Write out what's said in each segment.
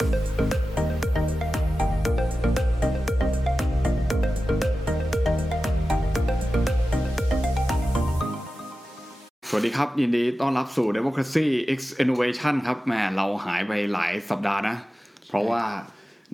สวัสดีครับ ยินดีต้อนรับสู่ Democracy X Innovation ครับแหมเราหายไปหลายสัปดาห์นะ เพราะว่า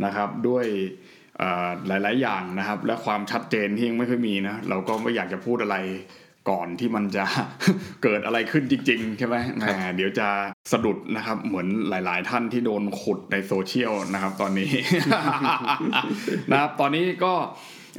นะครับด้วยหลาย ๆ อย่างนะครับ และความชัดเจนที่ยังไม่ค่อยมีนะ เราก็ไม่อยากจะพูดอะไร ก่อนที่มันจะเกิดอะไรขึ้นจริงๆใช่ไหมแหมเดี๋ยวจะสะดุดนะครับเหมือนหลาย ๆ ท่านที่โดนขุดในโซเชียลนะครับ ตอนนี้นะครับตอนนี้ก็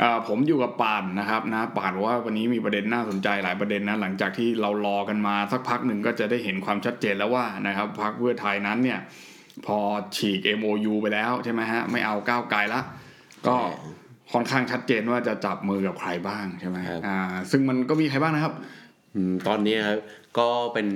อ่าผมอยู่กับป่านนะครับนะป่านบอกว่าวันนี้มีประเด็นน่าสนใจหลายประเด็นนะหลังจากที่เรารอกันมาสักพักหนึ่งก็จะได้เห็นความชัดเจนแล้วว่านะครับพรรคเพื่อไทยนั้นเนี่ยพอฉีก MOU ไปแล้วใช่ไหมฮะไม่เอาก้าวไกลละก็ ค่อนข้างชัดเจนว่าจะจับมือกับใครบ้างใช่ไหมครับอ่า ซึ่งมันก็มีใครบ้างนะครับอืมตอนนี้ครับก็เป็น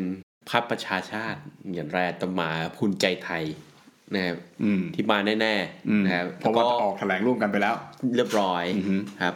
พรรคประชาชาติอย่างแรกตองมาภูมิใจไทยนะครับอืมที่มาแน่อืมๆนะครับเพราะว่าออกแถลงร่วมกันไปแล้ว เรียบร้อยอือฮึครับ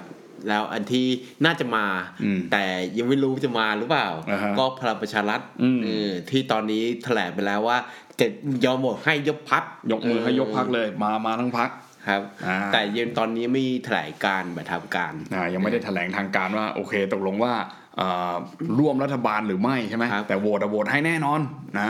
แล้วอันที่น่าจะมาอืมแต่ยังไม่รู้จะมาหรือเปล่าอ่าฮะก็พลังประชารัฐอืมเออที่ตอนนี้แถลงไปแล้วว่าจะยอมหมดให้ยกพักยกมือให้ยกพักเลย มามาทั้งพัก ครับอ่าแต่ยังตอนนี้ไม่แถลงการแบบทำการอ่ายังไม่ได้แถลงทางการว่าโอเคตกลงว่าอ่าร่วมรัฐบาลหรือไม่ใช่ไหมครับแต่โหวตอะโหวตให้แน่นอนนะ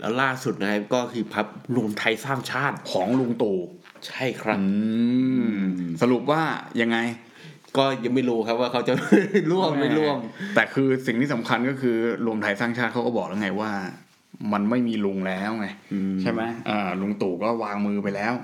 แล้วล่าสุดนะครับก็คือพับรวมไทยสร้างชาติของลุงตู่ใช่ครับอืมสรุปว่ายังไง ก็ยังไม่รู้ครับว่าเขาจะร่วมไม่ร่วม แต่คือสิ่งที่สำคัญก็คือรวมไทยสร้างชาติเขาก็บอกแล้วไงว่า มันไม่มีลุงแล้วไงอืมใช่ไหมอ่าลุงตู่ก็วางมือไปแล้ว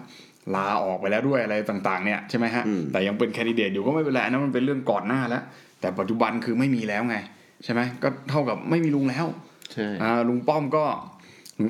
ลาออกไปแล้วด้วยอะไรต่างๆเนี่ยใช่ไหมฮะอืมแต่ยังเป็นแคนดิเดตอยู่ก็ไม่เป็นไรอันนั้นมันเป็นเรื่องก่อนหน้าแล้วแต่ปัจจุบันคือไม่มีแล้วไง ใช่ไหมก็เท่ากับไม่มีลุงแล้วใช่อ่าลุงป้อมก็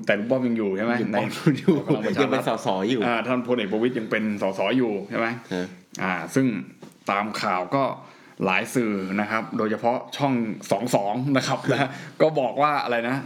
แต่ลุงป้อมยังอยู่ใช่ไหมยังในเป็นอยู่พลังประชายังเป็รันฐสสอยู่อ่าท่านพลเอกประวิตยยังเป็นสสอยู่ใช่ไหมฮะอ่า ซึ่งตามข่าวก็หลายสื่อนะครับ โดยเฉพาะช่องสองสองนะครับนะก็บอกว่าอะไรนะ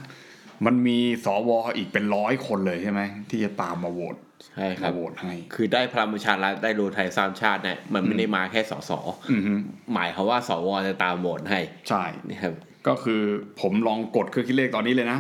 มันมีสวอีกเป็นร้อยคนเลยใช่ไหมที่จะตามมาโหวต ใช่ครัมาบโหวตให้คือได้พลังประชารัฐได้รวมไทยสร้างชาติเนี่ยมันไม่ได้มาแค่สสอือฮึหมายความว่าสวจะตามโหวตให้ใช่นี่ครับก็คือผมลองกดเครื่องคิดเลขตอนนี้เลยนะ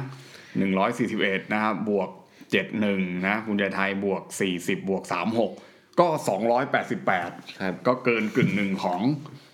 หนึ่งร้อยสี่สิบเอ็ดนะครับบวกเจ็ดหนึ่งนะคุณใจไทยบวกสี่สิบบวกสามหกก็สองร้อยแปดสิบแปดครับก็เกินกึ่งหนึ่งของ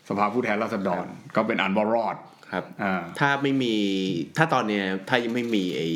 สภาผู้แทนราษฎรก็เป็นอันว่ารอด ครับอ่าถ้าไม่มีถ้าตอนเนี้ยถ้ายังไม่มีไอ้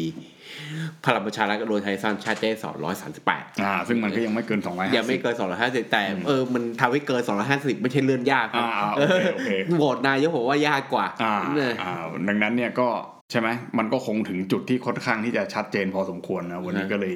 พลังประชารัฐกับรวมไทยสร้างชาติได้สองร้อยสามสิบแปดอ่า ซึ่งมันก็ยังไม่เกินสองร้อยยังไม่เกินสองร้อยห้าสิบแต่เออมันทำให้เกินสองร้อยห้าสิบไม่ใช่เรื่องยากครับอ่าโอเคโอเคโหวตนายกผมว่ายากกว่าอ่าเนี่ยอ่าดังนั้นเนี่ยก็ใช่ไหมมันก็คงถึงจุดที่ค่อนข้างที่จะชัดเจนพอสมควรนะวันนี้ครับก็เลย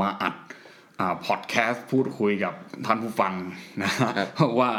มาอัดอ่า พอดแคสต์พูดคุยกับท่านผู้ฟังนะครับเพราะว่า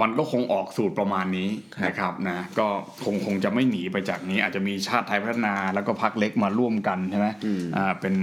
มันก็คงออกสูตรประมาณนี้ครับนะครับนะก็คงคงจะไม่หนีไปจากนี้ อาจจะมีชาติไทยพัฒนาแล้วก็พักเล็กมาร่วมกันใช่ไหมอ่าเป็น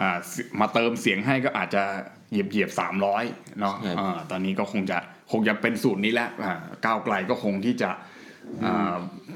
อ่ามาเติมเสียงให้ก็อาจจะเหยียบเหยียบสามร้อยเนาะครับอ่าตอนนี้ก็คงจะคงจะเป็นสูตรนี้แหละอ่าก้าวไกลก็คงที่จะอ่า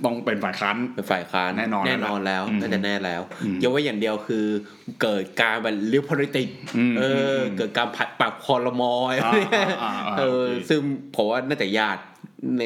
ต้องเป็นฝ่ายค้านเป็นฝ่ายค้านแน่นอนแน่นอนแล้วอืมน่าจะแน่แล้วอืมยกไว้อย่างเดียวคือ เกิดการแบบลิเ p อริติกอืมเอออมเกิดการผัดปรับคอรมอยอะไรเนี่ยอ่าอ่าอ่าเออโอเคซึ่งผมว่าน่าจะยากใน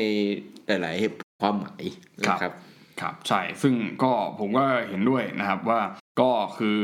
หลายๆความหมายนะครับครับใช่ซึ่งก็ผมก็เห็นด้วยนะครับว่าก็คือ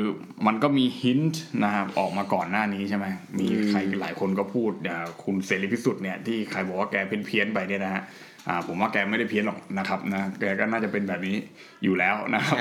มันก็มีฮินต์นะครับออกมาก่อนหน้านี้ใช่ไหมมีอืมใครหลายคนก็พูดอย่างคุณเสรีพิสุทธิ์เนี่ยที่ใครบอกว่าแกเพี้ยนเพี้ยนๆไปเนี่ยนะฮะ อ่าผมว่าแกไม่ได้เพี้ยนหรอกนะครับนะแกก็น่าจะเป็นแบบนี้อยู่แล้วนะครับ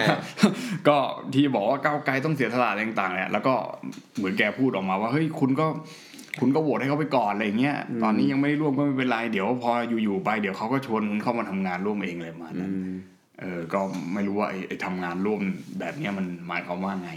ก็ที่บอกว่าก้าวไกลต้องเสียสละอะไรต่างๆเนี่ยแล้วก็เหมือนแกพูดออกมาว่าเฮ้ยคุณก็คุณก็โหวตให้เขาไปก่อนอะไรอย่างเงี้ย ตอนนี้ยังไม่ได้ร่วมก็ไม่เป็นไร เดี๋ยวพออยู่ๆไป เดี๋ยวเขาก็ชวนคุณเข้ามาทำงานร่วมเองเลยมาณนั้นเออ ก็ไม่รู้ว่าไอ้ไอ้ทำงานร่วมแบบเนี้ยมันหมายความว่าไง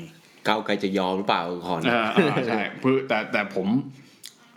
ก้าวไกลจะยอมหรือเปล่าก่อนเออเออใช่เพื่อแต่แต่ผม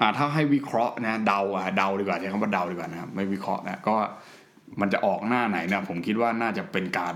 อ่าถ้าให้วิเคราะห์นะเดาอะเดาดีกว่าใช้คำว่าเดาดีกว่านะครับไม่วิเคราะห์นะก็มันจะออกหน้าไหนนะผมคิดว่าน่าจะเป็นการ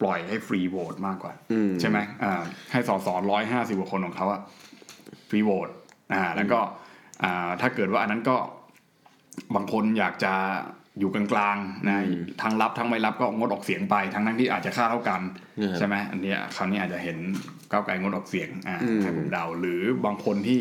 ปล่อยให้ฟรีโหวตมากกว่าอืมใช่ไหมอ่าให้สอสอร้อยห้าสิบกว่าคนของเขาอะฟรีโหวตอ่าแล้วก็อ่าถ้าเกิดว่าอันนั้นก็บางคนอยากจะอยู่กลางๆนะอืมทั้งรับทั้งไม่รับก็งดออกเสียงไปทั้งทั้งที่อาจจะค่าเท่ากันอืมใช่ไหมอันเนี้ยคราวนี้อาจจะเห็นก้าวไกลงดออกเสียงอ่าอืมให้ผมเดาหรือบางคนที่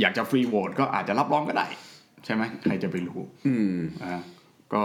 อยากจะฟรีโหวตก็อาจจะรับรองก็ได้ ใช่ไหมใครจะไปรู้ อืมอ่าก็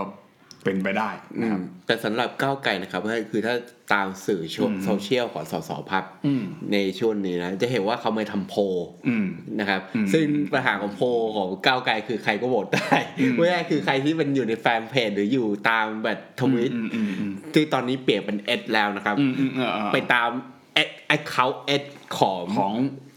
เป็นไปได้นะครับแต่สำหรับก้าวไกลนะครับก็คือถ้าตามสื่อโซอืมโซเชียลของสสพรรคอืมในช่วงนี้นะจะเห็นว่าเขาไม่ทำโพลอืมนะครับอืมซึ่งปัญหาของโพลของก้าวไกลคือใครก็โหวตได้อืมไม่ได้คือใครที่เป็นอยู่ในแฟนเพจหรืออยู่ตามแบบทวิตอืมอืมอืมที่ตอนนี้เปลี่ยนเป็น X แล้วนะครับอืมอืมเออเออไปตาม X ไอเขา X ของของ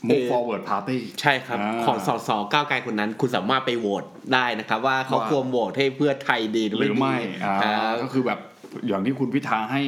move forward party ใช่ครับอ่าของสสก้าวไกลคนนั้น คุณสามารถไปโหวตได้นะครับ ว่าเขาว่าควรโหวตให้เพื่อไทยดีหรือหรือไม่ไม่ดีอ่าอ่าก็คือแบบอย่างที่คุณพิธาให้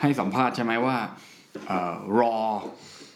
ให้สัมภาษณ์ใช่ไหมว่าเอ่อรอ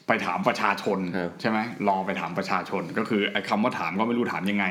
ไปถามประชาชนครับใช่ไหมรอไปถามประชาชน ก็คือไอ้คำว่าถามก็ไม่รู้ถามยังไง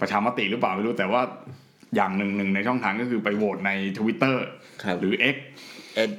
ประชามติหรือเปล่าไม่รู้แต่ว่าอย่างหนึ่งหนึ่งในช่องทางก็คือไปโหวตใน Twitter ครับหรือ X เอ็ด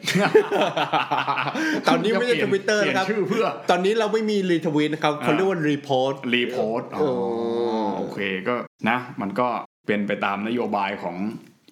ตอนนี้ไม่ใช่ทวิตเตอร์เปลี่ยนะครับชื่อเพื่อ ตอนนี้เราไม่มีรีทวีตนะครับเขาเรียกว่ารีโพสรีโพสต์อ๋อโอ้โอเคก็นะ มันก็เป็นไปตามนโยบายของ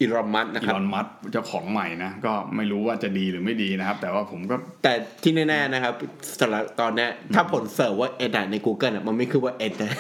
อีรอนมัสนะอีครับลอนมัสเจ้าของใหม่นะ ก็ไม่รู้ว่าจะดีหรือไม่ดีนะครับ แต่ว่าผมก็แต่ที่แน่ๆนะครับสำหรับตอนเนี้ยถ้าผลเสิร์ชว่าเอ็ดใน Google อะมันไม่คือว่าเอ็ดนะ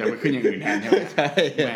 จะไปขึ้นอย่างอื่นแทนใช่ไหมใช่แหม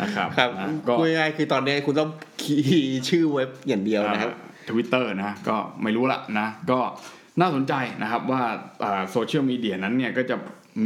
นะครับครับนะก็พูดง่ายๆคือตอนเนี้ยคุณต้องคีย์ชื่อเว็บอย่างเดียวนะครับ ทวิตเตอร์นะก็ไม่รู้ละนะก็น่าสนใจนะครับว่าโซเชียลมีเดียนั้นเนี่ยก็จะ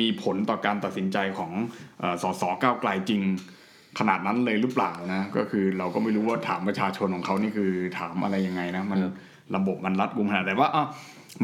มีผลต่อการตัดสินใจของเอ่อสสก้าวไกลจริงขนาดนั้นเลยหรือเปล่านะก็คือเราก็ไม่รู้ว่าถามประชาชนของเขานี่คือถามอะไรยังไงนะมันครับระบบมันรัดกุมขนาดแต่ว่าอะ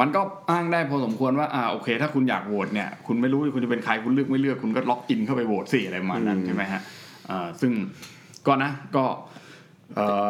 มันก็อ้างได้พอสมควรว่าอ่าโอเค ถ้าคุณอยากโหวตเนี่ยคุณไม่รู้ว่าคุณจะเป็นใครคุณเลือกไม่เลือกคุณก็ login เข้าไปโหวตสิอะไรประมาณนั้นใช่ไหมฮะอ่าซึ่งก็นะก็เอ่อ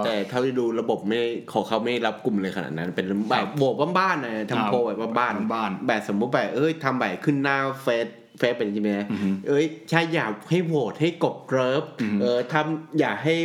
แต่เท่าที่ดูระบบไม่ของเขาไม่รับกลุ่มเลยขนาดนั้น เป็นแบบโบกบ้านๆนะทำโพลแบบบ้านๆบ้านแบบสมมติแบบเอ้ยทำแบบขึ้นหน้าเฟซเฟซเป็นใช่ไหมอือฮึเอ้ยใช่อยากให้โหวตให้กบเกิร์ฟอือฮึเออทำอยากให้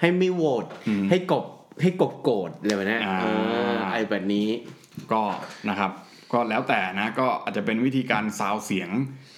ให้ไม่โหวตอืมให้กบให้กบโกรธอะไรแบบเนี้ยอ่าเออไอแบบนี้ ก็นะครับ ก็แล้วแต่นะก็อาจจะเป็นวิธีการซาวเสียง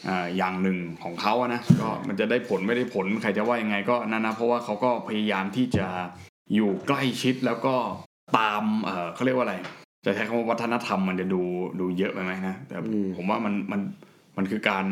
อ่าอย่างหนึ่งของเขาอะนะก็มันจะได้ผลไม่ได้ผลใครจะว่ายังไงก็นั่นนะเพราะว่าเขาก็พยายามที่จะอยู่ใกล้ชิดแล้วก็ตามเออเขาเรียกว่าอะไรจะใช้คำว่าวัฒนธรรมมันจะดูดูเยอะไปไหมนะแต่อืมผมว่ามันมันมันคือการ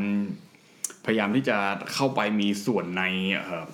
พยายามที่จะเข้าไปมีส่วนในเอ่อ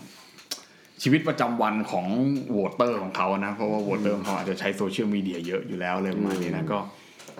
ชีวิตประจำวันของ voter ของเขานะเพราะว่า voter ของเขาอาจจะใช้โซเชียลมีเดียเยอะอยู่แล้วเลยประมาณนี้นะก็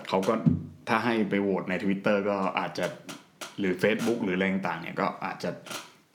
เขาก็ถ้าให้ไปโหวตใน Twitter ก็อาจจะห รือ Facebook หรืออะไรต่างๆเนี่ยก็อาจจะ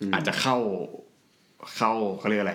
อืมอาจจะเข้าเข้าเขาเรียกอะไร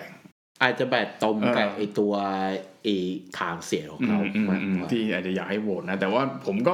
อาจจะแบบตรงกับเออไอตัวไอทางเสียงของเขาอืมอืมมากอืมกว่าที่อาจจะอยากให้โหวตนะ แต่ว่าผมก็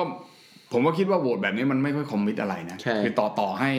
ผมก็คิดว่าโหวตแบบนี้มันไม่ค่อยคอมมิตอะไรนะใช่คือต่อต่อให้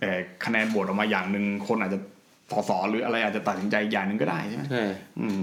เอ่อคะแนนโหวตออกมาอย่างหนึ่งคนอาจจะสอสอหรืออะไรอาจจะตัดสินใจอย่างหนึ่งก็ได้ใช่ไหมใช่อืม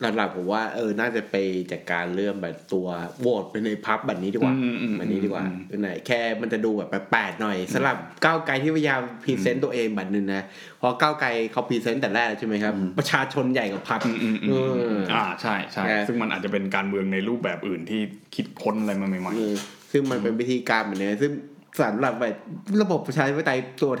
หลักๆผมว่าเออน่าจะไปจัดการเรื่องแบบตัวโหวตไปในพรรคแบบนี้ดีกว่าอืมอืมแบบนี้ดีกว่าอืมเป็นไหนแค่มันจะดูแบบแปลกๆหน่อยสำหรับก้าวไกลที่พยายาม present ตัวเองแบบนึงนะเพราะก้าวไกลเขา present แต่แรกใช่ไหมครับ ประชาชนใหญ่กว่าพรรคอืมอืมอืมเอออ่าใช่ใช่ใช่ซึ่งมันอาจจะเป็นการเมืองในรูปแบบอื่นที่คิดค้นอะไรมาใหม่เออซึ่งมันเป็นวิธีการแบบนี้ซึ่ง สำหรับแบบระบบประชาธิปไตยตัวแ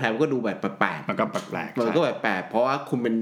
ทนมันก็ดูแบบแปลกๆมันก็แปลกๆๆมันใช่ก็แบบแปลกเพราะว่าคุณเป็น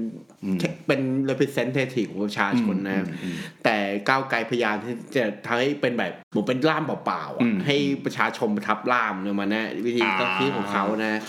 อืมแค่เป็น representative ของประชาชนนะอืมอืมแต่ก้าวไกลพยายามที่จะทำให้เป็นแบบเหมือนเป็นล่ามเปล่าๆอือะมให้ประชาชนมาทับล่ามเนี่ยมันนะวิธีอ่าการคิดของเขานะ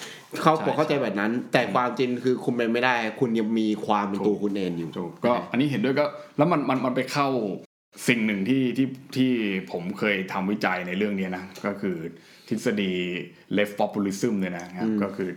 เขาใช่บอกเข้าใจแบบนั้น แต่ความจริงคือคุณเป็นไม่ได้ คุณยังมีความเป็นตัวคุณเองอยู่ถูกก็อันนี้เห็นด้วยก็แล้วมันมันมันไปเข้าสิ่งหนึ่งที่ที่ที่ผมเคยทำวิจัยในเรื่องนี้นะก็คือ ทฤษฎี left populism เนี่ยนะครับอืมก็คือ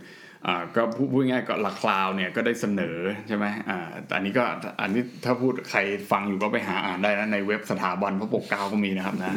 อ่าก็พูดพูดง่ายๆก็หลักคลาวเนี่ยก็ได้เสนอใช่ไหมอ่าแต่อันนี้ก็อันนี้ถ้าพูดใครฟังอยู่ก็ไปหาอ่านได้นะในเว็บสถาบันพระปกเกล้าก็มีนะครับนะ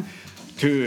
ชื่อ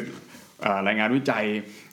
เอ่อรายงานวิจัย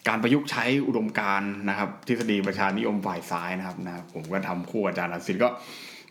การประยุกต์ใช้อุดมการณ์นะครับ ทฤษฎีประชานิยมฝ่ายซ้ายนะครับนะผมก็ทำคู่กับอาจารย์อาศิษย์ก็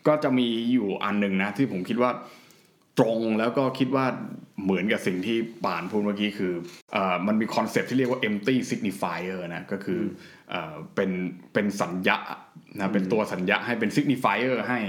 ก็จะมีอยู่อันหนึ่งนะที่ผมคิดว่า ตรงแล้วก็คิดว่าเหมือนกับสิ่งที่ป่านพูดเมื่อกี้คือเอ่อมันมีคอนเซปต์ที่เรียกว่า empty signifier นะก็คือเอ่อเป็นเป็นสัญญานะเป็นตัวสัญญาให้เป็น signifier ให้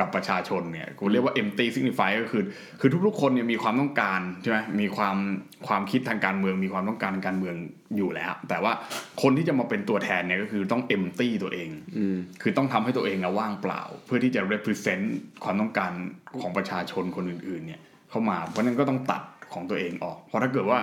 กับประชาชนเนี่ยกูเรียกว่า empty signifier ก็คือ คือทุกๆคนเนี่ยมีความต้องการใช่ไหมมีความความคิดทางการเมือง มีความต้องการทางการเมืองอยู่แล้ว แต่ว่าคนที่จะมาเป็นตัวแทนเนี่ยก็คือต้อง empty ตัวเองอืมคือต้องทำให้ตัวเองอะว่างเปล่า เพื่อที่จะ represent ความต้องการของประชาชนคนอื่นๆเนี่ยเข้ามาเพราะฉะนั้นก็ต้องตัดของตัวเองออก เพราะถ้าเกิดว่า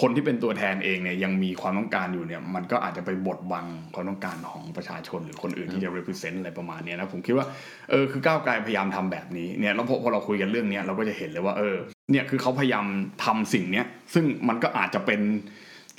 คนที่เป็นตัวแทนเองเนี่ยยังมีความต้องการอยู่เนี่ย มันก็อาจจะไปบดบังความต้องการของประชาชนหรือคนอื่นที่จะ represent อะไรประมาณเนี้ยนะผมคิดว่าเออคือก้าวไกลพยายามทำแบบนี้เนี่ยแล้วพอพอเราคุยกันเรื่องเนี้ยเราก็จะเห็นเลยว่าเออเนี่ยคือเขาพยายามทำสิ่งเนี้ยซึ่งมันก็อาจจะเป็น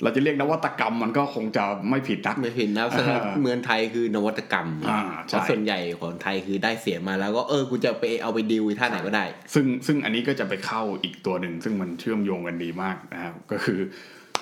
เราจะเรียกนวัตกรรมมันก็คงจะไม่ผิดนักไม่ผิดนะสำหรับอ่าเมืองไทยคือนวัตกรรมอ่าใช่เพราะส่วนใหญ่ของไทยคือได้เสียมาแล้วก็เออกูจะไปเอาไปดีลท่าไหนก็ได้ ซึ่งซึ่งอันนี้ก็จะไปเข้าอีกตัวหนึ่ง ซึ่งมันเชื่อมโยงกันดีมากนะครับก็คือ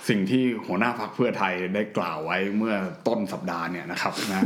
สิ่งที่หัวหน้าพักเพื่อไทยได้กล่าวไว้เมื่อต้นสัปดาห์เนี่ยนะครับนะ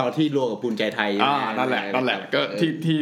ตอนที่รวมกับภูมิใจไทยอ่านั่นแหละนั่นแหละก็เออที่ที่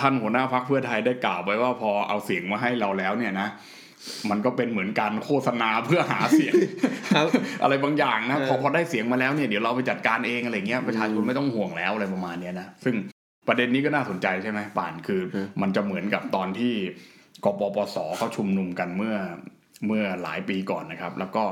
ท่านหัวหน้าพักเพื่อไทยได้กล่าวไว้ว่าพอเอาเสียงมาให้เราแล้วเนี่ยนะ มันก็เป็นเหมือนการโฆษณาเพื่อหาเสียงครับอะไรบางอย่างนะเออพอพอได้เสียงมาแล้วเนี่ยเดี๋ยวเราไปจัดการเองอะไรเงี้ยประชาชนไม่ต้องห่วงแล้วอะไรประมาณเนี้ยนะซึ่งประเด็นนี้ก็น่าสนใจใช่ไหมป่านคือ มันจะเหมือนกับตอนที่กปปสเขาชุมนุมกันเมื่อเมื่อหลายปีก่อนนะครับ แล้วก็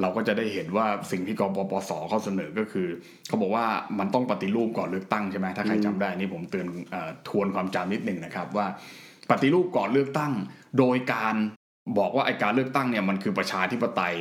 เราก็จะได้เห็นว่าสิ่งที่กปปสเขาเสนอก็คือเขาบอกว่ามันต้องปฏิรูปก่อนเลือกตั้งใช่ไหมถ้าใครจำได้นี่ผมเตือนเอ่อทวนความจำนิดหนึ่งนะครับว่าปฏิรูปก่อนเลือกตั้ง โดยการ บอกว่าไอการเลือกตั้งเนี่ยมันคือประชาธิปไตย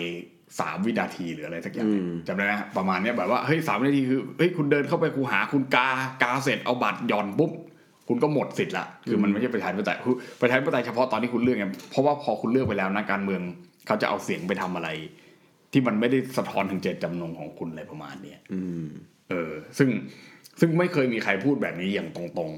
สามวินาทีหรืออะไรสักอย่างอืมจำได้ไหมฮะประมาณเนี้ยแบบว่าเฮ้ยสามวินาทีคือเฮ้ยคุณเดินเข้าไปคูหาคุณกากาเสร็จเอาบัตรหย่อนปุ๊บคุณก็หมดสิทธิ์ละคือมันไม่ใช่ประชาธิปไตยคือประชาธิปไตยเฉพาะตอนที่คุณเลือกไงเพราะว่าพอคุณเลือกไปแล้วนะการเมืองเขาจะเอาเสียงไปทำอะไร ที่มันไม่ได้สะท้อนถึงเจตจำนงของคุณอะไรประมาณเนี้ยอืม เออ ซึ่งซึ่งไม่เคยมีใครพูดแบบนี้อย่างตรง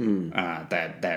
อืมๆอ่า แต่แต่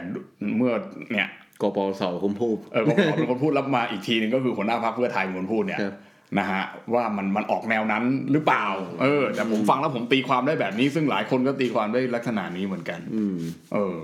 เมื่อเนี่ย กปปสคุณพูดเออก็ขอเป็นคนพูดรับมาอีกทีหนึงก็คือหัวหน้าพรรคเพื่อไทยเป็นคนพูดเนี่ยครับนะฮะว่ามันมันออกแนวนั้นหรือเปล่า เออ แต่ผมฟังแล้วผมตีความได้แบบนี้ ซึ่งหลายคนก็ตีความได้ลักษณะนี้เหมือนกัน อืม เออ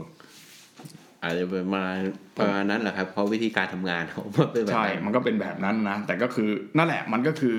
อาจจะประมาณประมาณนั้นแหละครับเพราะวิธีการทำงานเขาเป็นแบบใช่นั้นมันก็เป็นแบบนั้นนะแต่ก็คือนั่นแหละมันก็คือ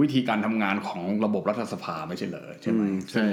วิธีการทำงานของระบบรัฐสภาไม่ใช่เหรอใช่ไหมอืมใช่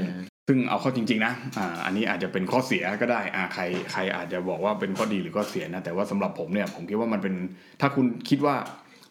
ซึ่งเอาเข้าจริง ๆ นะอ่าอันนี้อาจจะเป็นข้อเสียก็ได้อ่าใครใครอาจจะบอกว่าเป็นข้อดีหรือข้อเสียนะแต่ว่าสำหรับผมเนี่ยผมคิดว่ามันเป็นถ้าคุณคิดว่า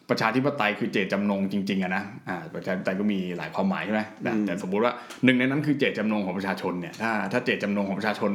ประชาธิปไตยคือเจตจำนงจริงๆอะนะอ่าประชาธิปไตยก็มีหลายความหมายใช่ไหมแต่แต่สมมุติว่าหนึ่งในนั้นคือเจตจำนงของประชาชนเนี่ยถ้าถ้าเจตจำนงของประชาชน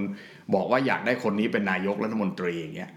บอกว่าอยากได้คนนี้เป็นนายกรัฐมนตรีอย่างเงี้ย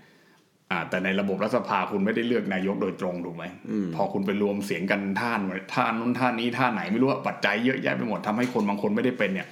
อ่าแต่ในระบบรัฐสภาคุณไม่ได้เลือกนายกโดยตรงถูกไหมอืมพอคุณไปรวมเสียงกันท่านท่านนู้นท่านนี้ท่านไหนไม่รู้ว่าปัจจัยเยอะแยะไปหมดทำให้คนบางคนไม่ได้เป็นเนี่ย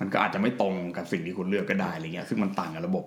มันก็อาจจะไม่ตรงกับสิ่งที่คุณเลือกก็ได้อะไรเงี้ย ซึ่งมันต่างกับระบบ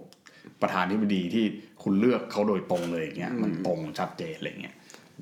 ประธานที่บดีที่คุณเลือกเขาโดยตรงเลยอย่างเงี้ยมันตรงชัดเจนอะไรเงี้ย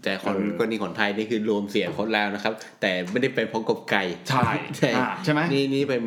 แต่คนเออกรณีของไทยนี่คือรวมเสียงคนแล้วนะครับ แต่ไม่ได้เป็นเพราะกบไก่ใช่ใช่อ่าใช่ไหมนี่นี่เป็น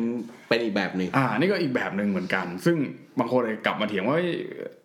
เป็นอีกแบบหนึ่งอ่านี่ก็อีกแบบหนึ่งเหมือนกัน ซึ่งบางคนเลยกลับมาเถียงว่าเอ้ย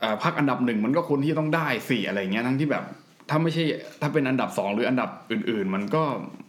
เอ่อพรรคอันดับหนึ่งมันก็คนที่ต้องได้สี่อะไรเงี้ยทั้งที่แบบถ้าไม่ใช่ถ้าเป็นอันดับสองหรืออันดับอื่น ๆ มันก็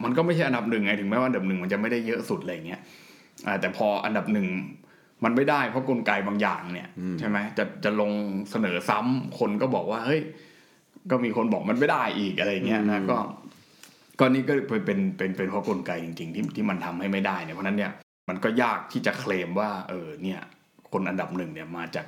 มันก็ไม่ใช่อันดับหนึ่งไงถึงแม้ว่าอันดับหนึ่งมันจะไม่ได้เยอะสุดอะไรเงี้ยอ่า แต่พออันดับหนึ่งมันไม่ได้เพราะกลไกบางอย่างเนี่ยใช่ไหมจะจะลงเสนอซ้ำคนก็บอกว่าเฮ้ยก็มีคนบอกมันไม่ได้อีกอะไรเงี้ยนะก็ก็นี่ก็เป็นเป็นเป็นเป็นเพราะกลไกจริง ๆ ที่ที่มันทำให้ไม่ได้เนี่ยเพราะฉะนั้นเนี่ยมันก็ยากที่จะเคลมว่า เออเนี่ย คนอันดับหนึ่งเนี่ยมาจาก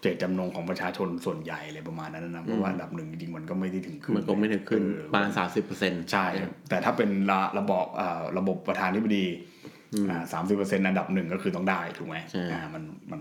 เจตจำนงของประชาชนส่วนใหญ่อะไรประมาณนั้นนะเพราะว่าอันดับหนึ่งจริงๆมันก็ไม่ได้ถึงครึ่งมันก็ไม่ได้ขึ้นเออประมาณสามสิบเปอร์เซ็นต์ใช่ แต่ถ้าเป็นระระบอบอ่าระบบประธานธิบดี อ่าสามสิบเปอร์เซ็นต์อันดับหนึ่งก็คือต้องได้ถูกไหมอ่ามันมัน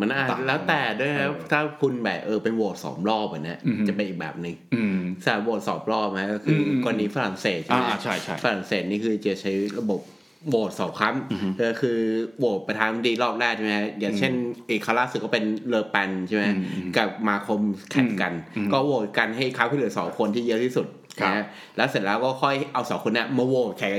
มันอาจต่างกันแล้วแต่ด้วยครับเออถ้าคุณแบบเออเป็นโหวตสองรอบแบบเนี้ยอือฮึจะเป็นอีกแบบหนึ่งอืมสามโหวตสองรอบไหมก็คืออมกรณีฝรั่งเศสใช่ไหมอ่าใช่ใช่ฝรั่งเศสนี่คือจะใช้ระบบโหวตสองครั้งก็คือโหวตประธานาธิบดีรอบแรกใช่ไหมอย่างเช่นเอกคาราสึกก็เป็นเลอแปนใช่ไหมอืมอืมกับมาคมแข่งกันอืมก็โหวตกันให้เขาที่เหลือสองคนที่เยอะที่สุดครับ นะแล้วเสร็จแล้วก็ค่อยเอาสองคนเนี้ยมาโหวตแข่งกั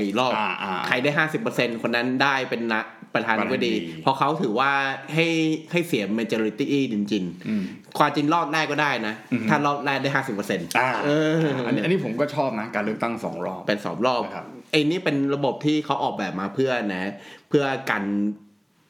นอีกรอบอ่าอ่าใครได้ห้าสิบเปอร์เซ็นคนนั้นได้เป็นนะประธานาธิบดีประธานาธิบดีเพราะเขาถือว่าให้ให้เสีย majority จริงอืมๆความจริงรอบแรกก็ได้นะอืมถ้ารอบแรกได้ห้าสิบเปอร์เซ็นต์อ่าเอออันนี้อันนี้ผมก็ชอบนะ การเลือกตั้งสองรอบเป็นสองรอบนะครับไอ้นี่เป็นระบบที่เขาออกแบบมาเพื่อนะ เพื่อกัน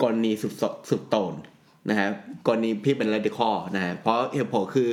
กรณีสุดสุดโต่งนะครับกรณีพี่เป็น radical นะฮะเพราะเหตุผลคือ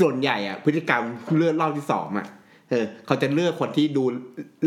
ส่วนใหญ่อะพฤติกรรมเลือกรอบที่สองอะเออเขาจะเลือกคนที่ดู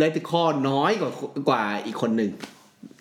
radical น้อยกว่ากว่าอีกคนหนึ่ง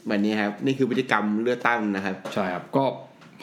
แบบนี้ครับ นี่คือพฤติกรรมเลือกตั้งนะครับ ใช่ครับก็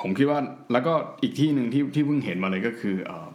ผมคิดว่าแล้วก็อีกที่หนึ่งที่ที่เพิ่งเห็นมาเลยก็คือเอ่อ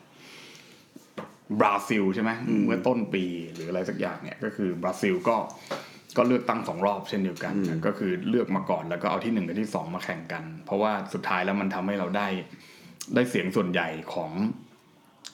บราซิลใช่ไหมเมื่อต้นปีหรืออะไรสักอย่างเนี่ยก็คือบราซิลก็ก็เลือกตั้งสองรอบเช่นเดียวกันนะก็คือเลือกมาก่อนแล้วก็เอาที่หนึ่งกับที่สองมาแข่งกัน เพราะว่าสุดท้ายแล้วมันทำให้เราได้ได้เสียงส่วนใหญ่ของ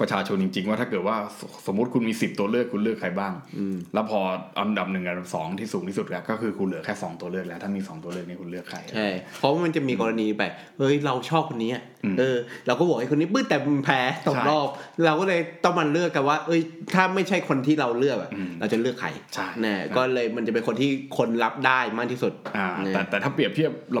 ประชาชนจริง ๆ ว่าถ้าเกิดว่าสสมมติคุณมีสิบตัวเลือกคุณเลือกใครบ้างอืมแล้วพออันดับหนึ่งอันดับสองที่สูงที่สุดแล้วก็คือคุณเหลือแค่สองตัวเลือกแล้วถ้ามีสองตัวเลือกนี่คุณเลือกใครใช่เพราะว่ามันจะมีกรณีแบบเฮ้ยเราชอบคนนี้อะอืมเออ เราก็บอกไอ้คนนี้ปื้ดแต่มันแพ้ตกใช่รอบ เราก็เลยต้องมาเลือกกันว่า เอ้ย ถ้าไม่ใช่คนที่เราเลือกอะอืมเราจะเลือกใครใช่นะก็เลยมันจะเป็นคนที่คนรับได้มากที่สุดอ่าเนี่ยแต่แต่ถ้าเปรียบเทียบร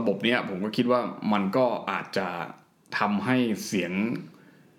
ะบบเนี้ยผมก็คิดว่ามันก็อาจจะทำให้เสียง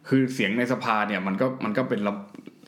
คือเสียงในสภาเนี่ยมันก็มันก็เป็นระ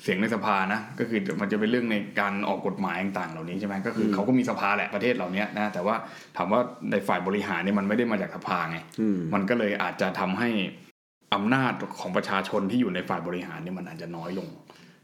เสียงในสภานะก็คือมันจะเป็นเรื่องในการออกกฎหมายต่างๆ เหล่านี้ใช่ไหมก็คือเขาก็มีสภาแหละประเทศเหล่านี้นะแต่ว่าถามว่าในฝ่ายบริหารเนี่ยมันไม่ได้มาจากสภาไงอืมมันก็เลยอาจจะทำให้อำนาจของประชาชนที่อยู่ในฝ่ายบริหารเนี่ยมันอาจจะน้อยลง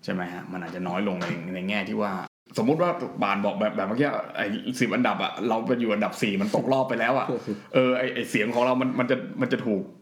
ใช่ไหมฮะมันอาจจะน้อยลงในในแง่ที่ว่า สมมุติว่าบานบอกแบบแบบเมื่อกี้ไอ้สิบอันดับอะเราไปอยู่อันดับสี่มันตกรอบไปแล้วอะเออไอไอเสียงของเรามันมันจะมันจะถูกเอ่อ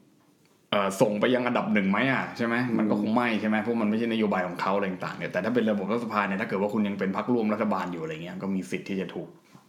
ส่งไปยังอันดับหนึ่งไหมอะใช่ไหมมันก็คงไม่ใช่ไหมเพราะมันไม่ใช่นโยบายของเขาอะไรต่างๆเนี่ยแต่ถ้าเป็นระบบรัฐสภาเนี่ยถ้าเกิดว่าคุณยังเป็นพรรคร่วมรัฐบาลอยู่อะไรเงี้ยก็มีสิทธิ์ที่จะถูก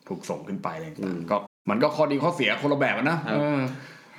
ถูกส่งขึ้นไปอะไรอืต่างมๆก็มันก็ข้อดีข้อเสียคนละแบบอะนะเออ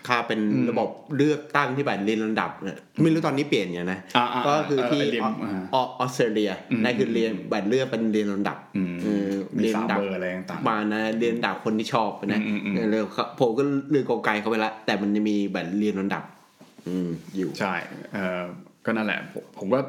ถ้าเป็นอืมระบบเลือกตั้งที่แบบเรียนลำดับเนี่ยไม่รู้ตอนนี้เปลี่ยนอย่างนะอ่าๆๆก็คือที่เออเรียนออ่าอออสเตรเลียอืมนั่นคือเรียนแบบเลือกเป็นเรียนลำดับอืมเออมีเรียนสามลำดับเบอร์อะไรต่างๆมานะเรียนลำดับคนที่ชอบนะอืมอืมอืมเร็วครับผมก็เลือกกอไก่เขาไปละแต่มันจะมีแบบเรียนลำดับ อยู่ใช่เออก็นั่นแหละผมผมก็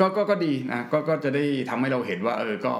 ก็ก็ก็ดีนะก็ก็จะได้ทำให้เราเห็นว่า เออก็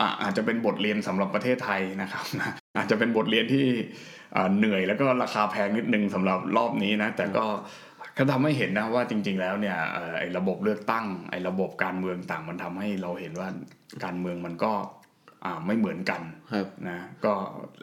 อ่าจจะเป็นบทเรียนสำหรับประเทศไทยนะครับนะอาจจะเป็นบทเรียนที่เหนื่อยแล้วก็ราคาแพงนิดนึงสำหรับรอบนี้นะแต่ก็ก็ทำให้เห็นนะว่าจริง ๆ แล้วเนี่ยไอ้ระบบเลือกตั้งไอ้ระบบการเมืองต่างมันทำให้เราเห็นว่าการเมืองมันก็ ไม่เหมือนกันครับนะก็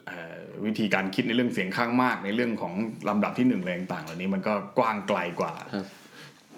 เอ่อวิธีการคิดในเรื่องเสียงข้างมากในเรื่องของลำดับที่หนึ่งอะไรต่างๆเหล่านี้มันก็กว้างไกลกว่า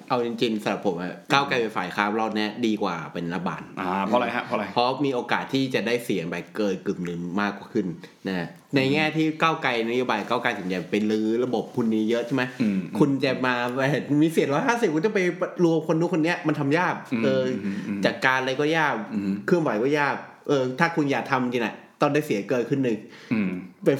เอาจริงๆสำหรับผมอะก้าวไกลเป็นฝ่ายค้านรอบเนี้ยดีกว่าเป็นรัฐบาลอ่าเพราะอะไรฮะเพราะอะไรเพราะมีโอกาสที่จะได้เสียงแบบเกินกึ่งหนึ่งมากกว่าขึ้นนะในแง่ที่ก้าวไกลนโยบายก้าวไกลถึงจะเป็นรื้อระบบคุณนี้เยอะใช่ไหมอืมคุณจะมาแบบมีเสียงร้อยห้าสิบคุณจะไปรวมคนนู้นคนเนี้ยมันทำยากอืมเอออมอืมจัดการอะไรก็ยากอืมเครื่องไหวก็ยาก เออถ้าคุณอยากทำจริงอะต้องได้เสียงเกินขึ้นหนึ่งอืมเป็น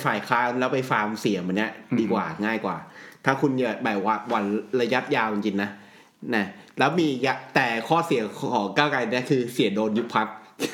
ฝ่ายค้านแล้วไปฟาร์มเสียงมันเนี้ยอืมดีกว่าง่ายกว่า ถ้าคุณอยากแบบว่าวันระยะยาวจริงๆนะนะแล้วมียะแต่ข้อเสียของก้าวไกลเนี่ยคือเสียงโดนยุบพัก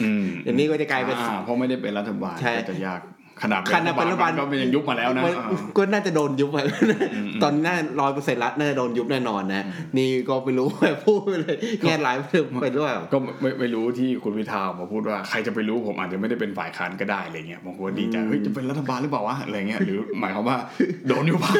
อืมอย่างนี้ก็จะกลายเป็นอ่เพราะไม่ได้เป็นรัฐบาลใช่ก็จะยาก ขนาดขนาดเป็นรัฐบาลก็เป็นยังยุบมาแล้วนะมันอ่าก็น่าจะโดนยุบไปอืมตอนน่าร้อยเปอร์เซ็นต์ละน่าจะโดนยุบแน่นอนนะ นี่ก็ไม่รู้พูดไปเลยแง่ร้ายไปด้วยก็ไม่ไม่รู้ที่คุณพิธาออกมาพูดว่าใครจะไปรู้ผมอาจจะไม่ได้เป็นฝ่ายค้านก็ได้อะไรเงี้ยบางคนดีใจเฮ้ยจะเป็นรัฐบาลหรือเปล่าวะอะไรเงี้ยหรือหมายความว่าโดนยุบพัก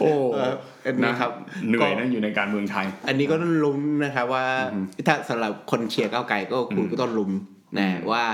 โอ้เอออันนี้นะครับเหนื่อยนะอยู่ในการเมืองไทย อันนี้ก็ต้องลุ้นนะครับว่าอืมถ้าสำหรับคนเชียร์ก้าวไกลก็คุณอืมก็ต้องลุ้น นะว่า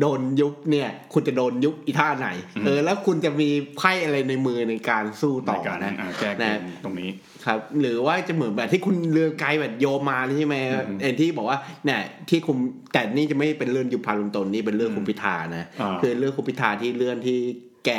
โดนยุบเนี่ย คุณจะโดนยุบอีท่าไหน เออ แล้วคุณจะมีไพ่อะไรในมือในการสู้ต่ในอการนะอ่าแก้เกนะมตรงนี้ครับ หรือว่าจะเหมือนแบบที่คุณเรือไกลแบบโยมมาใช่ไหมอืมเอ็นที่บอกว่าเนี่ยที่คุมแต่นี่จะไม่เป็นเรื่องยุบพาลุงตนนี่เป็นเรื่องคุณพิธานะอ่าคือเรื่องคุณพิธาที่เรื่องที่แก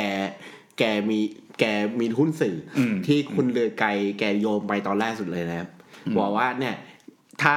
แกมีแกมีหุ้นสื่ออมที่คุณเรือไกลแกโยมไปตอนแรกสุดเลยนะครับบอกว่าเนี่ย ถ้า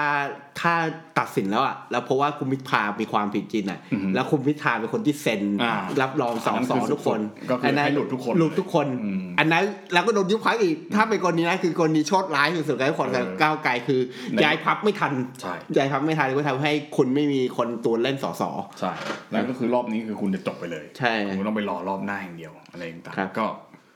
ถ้าตัดสินแล้วอะแล้วเพราะว่าคุณพิธามีความผิดจริงอะอือฮึแล้วคุณพิธาเป็นคนที่เซ็นอ่ารับรองสอัอนนั้นสอคือทุกคนก็คือให้หลุดทุกคนหลุดทุกคนอืมอันนั้นแล้วก็โดนยุบพักอีก ถ้าเป็นกรณีนั้นคือกรณีโชดร้ายสุดๆกับคนเออก้าวไกลคือในย้ายพักไม่ทันใช่ย้ายพักไม่ทันก็ทำให้คุณไม่มีคนตัวเล่นสอสอใช่แล้วก็คือรอบนี้คือคุณจะจบไปเลยใช่คุณต้องไปรอรอบหน้าอย่างเดียวอะไรต่างครับๆก็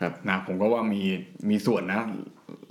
ครับนะผมก็ว่ามีมีส่วนนะ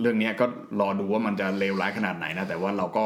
เรื่องเนี้ยก็รอดูว่ามันจะเลวร้ายขนาดไหนนะ แต่ว่าเราก็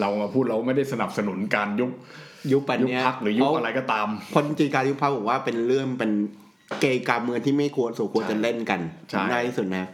เรามาพูดเราไม่ได้สนับสนุนการยุบยุบปันยุบเนี้ยพักหรือยุบเพาอะไรก็ตามเพราะจริงๆการยุบพักผมว่าเป็นเรื่องเป็นเกมการเมืองที่ไม่ควรสมควรใช่จะเล่นกันใช่ง่ายที่สุดนะ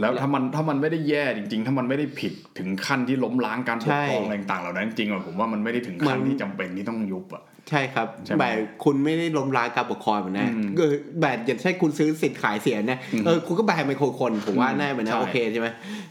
แล้วถ้ามันถ้ามันไม่ได้แย่จริง ๆ ถ้ามันไม่ได้ผิดถึงขั้นที่ล้มล้างการปกครองใช่อะไรต่างๆเหล่านั้นจริงๆอะผมว่ามันไม่ได้ถึงขั้นมันที่จำเป็นที่ต้องยุบอะ ใช่ครับใช่ไหมแบบคุณไม่ได้ล้มล้างการปกครองเหมือนนะอืมเออแบบอย่างเช่นคุณซื้อสิทธิ์ขายเสียงนะอืมเออคุณก็แบนเป็นคนๆผมว่าอืมแน่เหมือนนะใช่โอเคใช่ไหม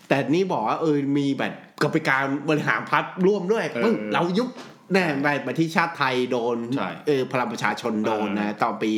แต่นี่บอกว่าเออมีแบบกรรมการบริหารพักร่วมด้วยเออปึ้งเรายุบแน่แบบแบบที่ชาติไทยโดนใช่เออพลังประชาชนโดนเออนะตอนปี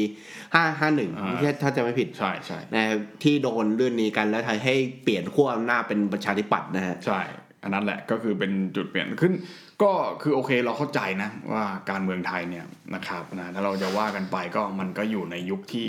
ห้าห้าหนึ่งอ่าถ้าจะไม่ผิดใช่ใช่นะที่โดนเรื่องนี้กันแล้วทำให้เปลี่ยนขั้วอำนาจเป็นประชาธิปัตย์นะฮะใช่ อันนั้นแหละก็คือเป็นจุดเปลี่ยนขึ้น ก็คือโอเคเราเข้าใจนะว่าการเมืองไทยเนี่ยนะครับนะถ้าเราจะว่ากันไปก็มันก็อยู่ในยุคที่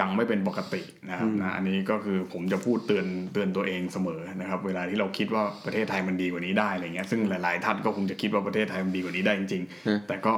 ยังไม่เป็นปกตินะครับนะอันนี้ก็คือผมจะพูดเตือนเตือนตัวเองเสมอนะครับ เวลาที่เราคิดว่าประเทศไทยมันดีกว่านี้ได้อะไรเงี้ยซึ่งหลายๆท่านก็คงจะคิดว่าประเทศไทยมันดีกว่านี้ได้จริงฮะๆแต่ก็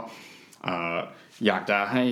เอ่ออยากจะให้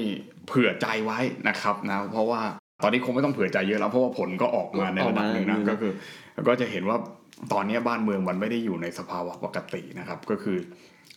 เผื่อใจไว้นะครับนะเพราะว่าตอนนี้คงไม่ต้องเผื่อใจเยอะแล้วเพราะว่าผลก็ออกมาในระดับหนึ่งนะก็คือก็จะเห็นว่า ตอนนี้บ้านเมืองมันไม่ได้อยู่ในสภาวะปกตินะครับ ก็คือ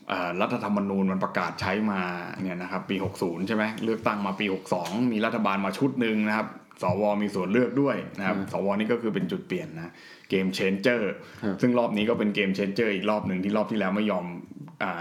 เอ่อรัฐธรรมนูญมันประกาศใช้มาเนี่ยนะครับปี 60 ใช่ไหมเลือกตั้งมาปี 62 มีรัฐบาลมาชุดหนึ่งนะครับสวมีส่วนเลือกด้วยนะครับสวนี่ก็คือเป็นจุดเปลี่ยนนะเกมเชนเจอร์ครับซึ่งรอบนี้ก็เป็นเกมเชนเจอร์อีกรอบหนึ่งที่รอบที่แล้วไม่ยอมอ่า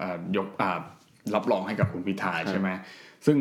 อ่ายกอ่ารับรองให้กับคุณพิธาใช่ไหมซึ่ง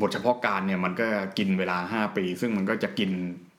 บทเฉพาะการเนี่ยมันก็กินเวลา 5 ปี ซึ่งมันก็จะกิน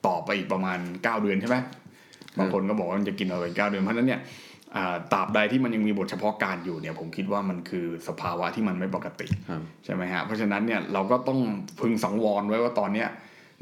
ต่อไปอีกประมาณ 9 เดือนใช่ไหม บางคนก็บอกว่ามันจะกินเอาไปเก้าเดือนเพราะฉะนั้นเนี่ยอ่าตราบใดที่มันยังมีบทเฉพาะการอยู่เนี่ยผมคิดว่ามันคือสภาวะที่มันไม่ปกติครับใช่ไหมฮะเพราะฉะนั้นเนี่ยเราก็ต้องพึงสังวรไว้ว่าตอนเนี้ย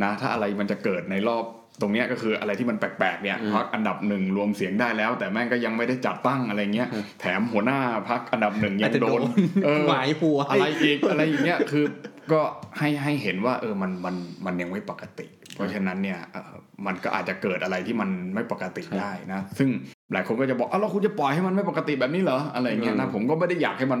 นะถ้าอะไรมันจะเกิดในรอบตรงเนี้ยก็คืออะไรที่มันแปลกๆเนี่ยอืมพักอันดับหนึ่งรวมเสียงได้แล้ว แต่แม่งก็ยังไม่ได้จัดตั้งอะไรเงี้ยแถมหัวหน้าพักอันดับหนึ่งยัอาจงจะโดโดนนเออหมายหัวอะไรอีกอะไรอย่างเงี้ยคือก็ให้ให้เห็นว่าเออมันมันมันยังไม่ปกติ เพราะฉะนั้นเนี่ยเออมันก็อาจจะเกิดอะไรที่มันไม่ปกติได้นะ ซึ่ง หลายคนก็จะบอกอ้าวแล้วคุณจะปล่อยให้มันไม่ปกติแบบนี้เหรออะไรอย่างเงี้ยนะผมก็ไม่ได้อยากให้มัน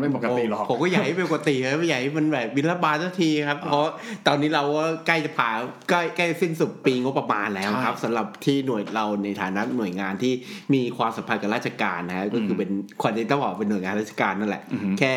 ไม่ปกติหรอกผมก็อยากให้เป็นปกติครับไม่อยากให้มันแบบบินรัฐบาลสักทีครับ เพราะตอนนี้เราก็ใกล้จะผ่านใกล้ใกล้สิ้นสุดปีงบประมาณแล้วครับสำหรับที่หน่วยเราในฐานะหน่วยงานที่มีความสัมพันธ์กับราชการนะฮะก็คือเป็นคนที่ต้องบอกเป็นหน่วยงานราชการนั่นแหละอือฮึแค่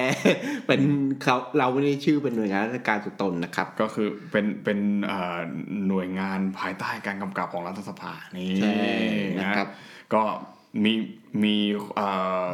เป็นเขาเราไม่ได้ชื่อเป็นหน่วยงานราชการสุดตนนะครับ ก็คือเป็นเป็นเอ่อหน่วยงานภายใต้การกำกับของรัฐสภานี่ใช่นะนะครับ ก็ มีมีเอ่อ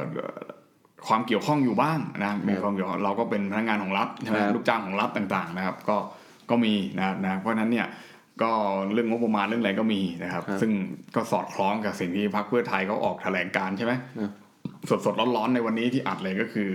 ความเกี่ยวข้องอยู่บ้างนะมีความเกี่ยวข้องเราก็เป็นพนักงานของรัฐใช่ไหมครับลูกจ้างของรัฐต่างๆนะครับ ก็ก็มีนะครับนะเพราะฉะนั้นเนี่ยก็เรื่องงบประมาณเรื่องอะไรก็มีนะครับครับซึ่งก็สอดคล้องกับสิ่งที่พรรคเพื่อไทยเขาออกแถลงการณ์ใช่ไหมครับ สดสดๆร้อนๆในวันนี้ที่อัดเลยก็คือ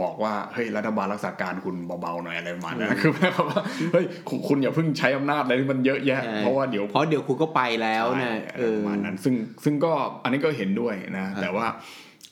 บอกว่าเฮ้ยรัฐบาลรักษาการคุณเบาๆหน่อยอะไรประมาณนั้นคือหมายความว่าเฮ้ยคุณคุณอย่าเพิ่งใช้อำนาจอะไรที่มันเยอะแยะใช่เพราะว่าเดี๋ยวเพราะเดี๋ยวคุณก็ไปแล้วนะใช่เออประมาณนั้น ซึ่งซึ่งก็อันนี้ก็เห็นด้วยนะ แต่ว่า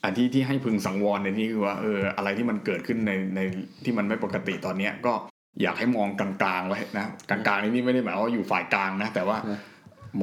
อันที่ที่ให้พึงสังวรในนี้คือว่าเอออะไรที่มันเกิดขึ้นในในที่มันไม่ปกติตอนเนี้ยก็อยากให้มองกลางๆไว้นะกลางๆในนี้ไม่ได้หมายว่าอยู่ฝ่ายกลางนะแต่ว่านะ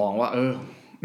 มองว่า เออ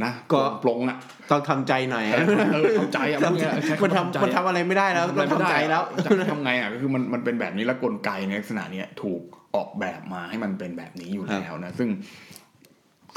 นะก็ปลงๆอะต้องทำใจหน่อยฮะเออทำใจอะทำใจใช้มันคำว่าทำมันทำอะไรไม่ได้แล้วต้องทำใจแล้วจะทำไงอะก็คือมันมันเป็นแบบนี้แล้วกลไกในลักษณะเนี้ยถูกออกแบบมาให้มันเป็นแบบนี้อยู่แล้วนะซึ่ง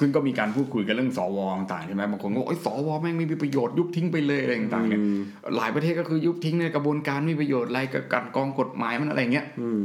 ซึ่งก็มีการพูดคุยกันเรื่องสวต่างๆใช่ไหมบางคนก็บอกไอ้ยสวแม่งไม่มีประโยชน์ยุบทิ้งไปเลยอะไรต่างๆเนี่ยอืมหลายประเทศก็คือยุบทิ้งในกระบวนการไม่มีประโยชน์อะไรกับการกองกฎหมายมันอะไรเงี้ยอืม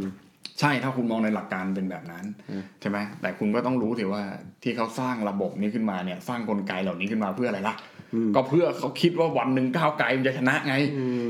ใช่ถ้าคุณมองในหลักการเป็นแบบนั้นอืมใช่ไหมแต่คุณก็ต้องรู้ถือว่าที่เขาสร้างระบบนี้ขึ้นมาเนี่ย สร้างกลไกเหล่านี้ขึ้นมาเพื่ออะไรล่ะอืมก็เพื่อเขาคิดว่าวันหนึ่งก้าวไกลมันจะชนะไงอืม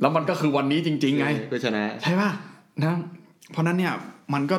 แล้วมันก็คือวันนี้จริง ๆ ไงก็ชนะ ใช่ป่ะนะ เพราะนั้นเนี่ยมันก็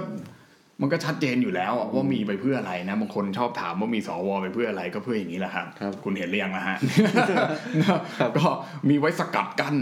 มันก็ชัดเจนอยู่แล้วอะว่ามีไปเพื่ออะไรนะบางคนชอบถามว่ามีสวไปเพื่ออะไรก็เพื่ออย่างนี้แหละครับครับคุณเห็นหรือยังนะฮะก็มีไว้สกัดกั้น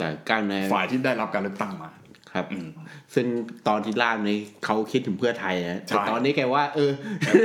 สายการในฝ่ายที่ได้รับการเลือกตั้งมา ครับอืมซึ่งตอนที่ล่ามนี้เขาคิดถึงเพื่อไทยนะใช่แต่ตอนนี้แกว่า เออ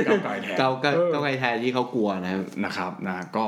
ก้าวไกลแทนเก้าเก้าเออเก้าไกลแทนที่เขากลัวนะครับนะครับนะก็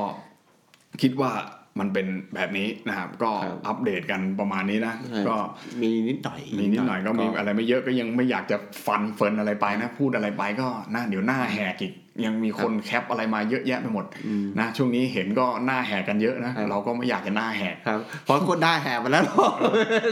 คิดว่า มันเป็นแบบนี้นะครับ ก็ครับอัปเดตกันประมาณนี้นะ ก็มีนิดหน่อยมีนิดหน่อยก็มีอะไรไม่เยอะก็ยังไม่อยากจะฟันเฟินอะไรไปนะ พูดอะไรไปก็น่าเดี๋ยวหน้าแหกอีกยังมีคนแคปอะไรมาเยอะแยะไปหมดอืมนะช่วงนี้เห็นก็หน้าแหกกันเยอะนะครับเราก็ไม่อยากจะหน้าแหกครับเพราะคนได้แหบมาแล้ว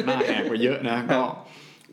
หน้าแหกไปเยอะนะ ก็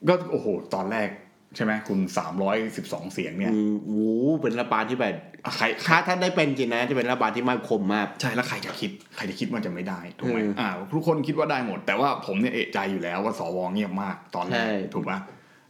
ก็โอ้โหตอนแรก ใช่ไหมคุณสามร้อยสิบสองเสียงเนี่ยอืมโอ้โหเป็นรัฐบาลที่แบบใครถ้าท่านได้เป็นจริงนะจะเป็นรัฐบาลที่มั่นคงมาก ใช่แล้วใครจะคิดใครจะคิดว่าจะไม่ได้ถูกไหมอืมอ่าทุกคนคิดว่าได้หมด แต่ว่าผมเนี่ยเอะใจอยู่แล้วว่าสวเงียบมากตอนแรใช่กถูกปะ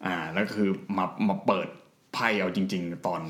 อ่าแล้วคือมามาเปิดไพ่เอาจริง ๆ ตอน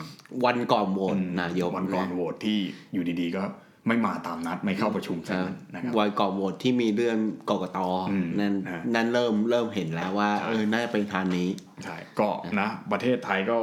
วันก่อนโหวตนายกวันก่อนโหวตที่อยู่ดีๆก็ ไม่มาตามนัดไม่เข้าประชุมคซะรับงั้นนะครับวันก่อนโหวตที่มีเรื่องกกตอืมนั่นฮะนั่นเริ่มเริ่มเห็นแล้วว่าเออน่าจะเป็นทางนี้ใช่ก็นะ ประเทศไทยก็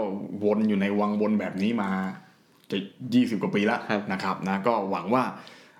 วนอยู่ในวังวนแบบนี้มาจะยี่สิบกว่าปีแล้วครับนะครับนะก็หวังว่า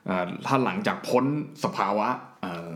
เอ่อถ้าหลังจากพ้นสภาวะเอ่อ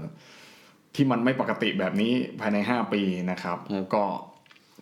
ที่มันไม่ปกติแบบนี้ภายในห้าปีนะครับครับก็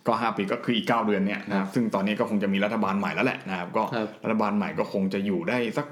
ก็ห้าปีก็คืออีกเก้าเดือนเนี่ยนะครับซึ่งตอนนี้ก็คงจะมีรัฐบาลใหม่แล้วแหละนะครับ ก็ครับรัฐบาลใหม่ก็คงจะอยู่ได้สัก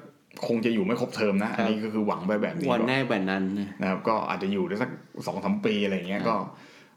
คงจะอยู่ไม่ครบเทอมนะครัอันบนี้ก็คือหวังไปแบบนี้วันก่อนแน่แบบนั้นนะนะครับ ก็อาจจะอยู่ได้สักสองสามปีอะไรเงี้ยครับก็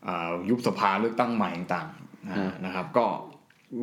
เอ่อยุบสภาเลือกตั้งใหม่ต่างๆนะครับนะครับก็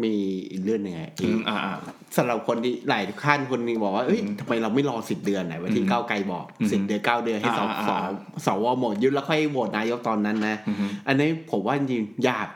มีอีกเรื่องหนึงไงอืมอ่าอ่าสำหรับคนที่หลายท่านคนหนึงบอกว่าเอ้ยทำไมเราไม่รอสิบเดือนไหนวันที่อืมก้าวไกลบอกอืมสิบเดือนเก้าเดือนให้สอ่าสอ่าสวหมดยุบแล้วค่อยโหวตนายกตอนนั้นนะอือฮึอันนี้ผมว่าจริงๆยาก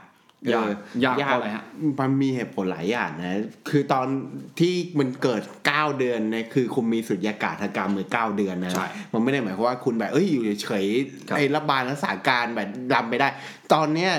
ยากเออยากเพราะอะไรฮะมันมีเหตุผลหลายอย่างนะ คือตอนที่มันเกิดเก้าเดือนเนี่ยคือคุณมีสุญญากาศทางการเมืองเก้าเดือนนะใช่มันไม่ได้หมายความว่าคุณแบบเอ้ยอยู่เฉยครับๆไอ้รัฐบาลรักษาการแบบรำไปได้ ตอนเนี้ย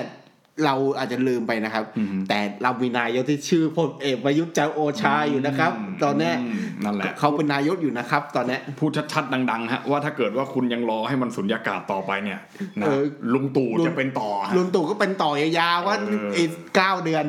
เราอาจจะลืมไปนะครับอือฮึแต่เรามีนายกที่ชื่อพลเอกประยุทธ์จันทร์โอชาอยู่นะครับมตอนเนี้ยมนั่นแหละเขาเป็นนายกอยู่นะครับ ตอนเนี้ยพูดชัดๆดังๆฮะว่าถ้าเกิดว่าคุณยังรอให้มันสุญญากาศต่อไปเนี่ยนะเออลุงตู่ลุงจะเป็นต่อฮะลุนตู่ก็เป็นต่อยาวๆว่าเออไอ้เก้าเดือน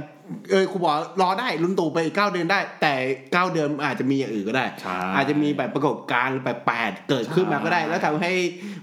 เออคุณบอกรอได้ลุนตู่ไปอีกเก้าเดือนได้ แต่เก้าเดือนอาจจะมีอย่างอื่นก็ได้ใช่อาจจะมีแบบปรากฏการณ์แบบแปดเกิดขึ้นมาก็ได้ใช่แล้วทำให้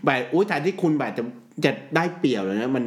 แบบอุ้ยแทนที่คุณแบบจะ จะได้เปรียบเลยนะมัน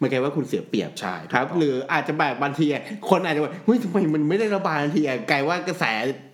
มันกลายว่าคุณเสียเปรียบใช่ครับ หรืออาจจะแบบบางทีอะคนอาจจะว่าเฮ้ยทำไมมันไม่ได้ระบายบางทีอะกลายว่ากระแส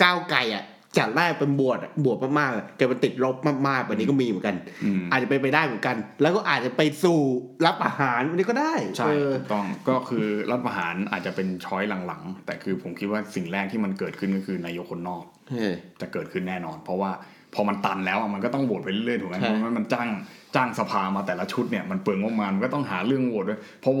ก้าวไกลอะจากแรกเป็นบวชอะบวชมากๆอะกลายเป็นติดลบมากๆแบบนี้ก็มีเหมือนกันอืมอาจจะไปนไปได้เหมือนกัน แล้วก็อาจจะไปสู่รับอาหารอันนี้ก็ได้ใช่เออถูกต้องก็คือรัฐประหารอาจจะเป็นช้อยหลังๆ แต่คือผมคิดว่าสิ่งแรกที่มันเกิดขึ้นก็คือนายกคนนอกเออจะเกิดขึ้นแน่นอน เพราะว่าพอมันตันแล้วอะมันก็ต้องโหวตไปเรื่อยๆถูกไหมใช่เพราะว่ามันจ้าง จ้างสภามาแต่ละชุดเนี่ยมันเปลืองงบประมาณมันก็ต้องหาเรื่องโหวตด้วยพอโหว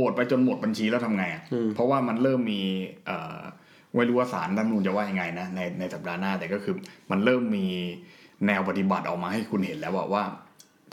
ตไปจนหมดบัญชีแล้วทำไงอะเพราะว่ามันเริ่มมีเอ่อไม่รู้ว่าสารรัฐธรรมนูญจะว่ายังไงนะในในสัปดาห์หน้าแต่ก็คือมันเริ่มมีแนวปฏิบัติออกมาให้คุณเห็นแล้วอะว่า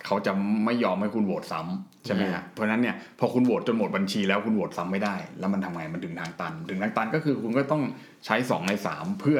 เขาจะไม่ยอมให้คุณโหวตซ้ำใช่ไหมฮะเพราะฉะนั้นเนี่ยพอคุณโหวตจนหมดบัญชีแล้วคุณโหวตซ้ำไม่ได้ แล้วมันทำไงมันถึงทางตัน ถึงทางตันก็คือคุณก็ต้องใช้สองในสามเพื่อ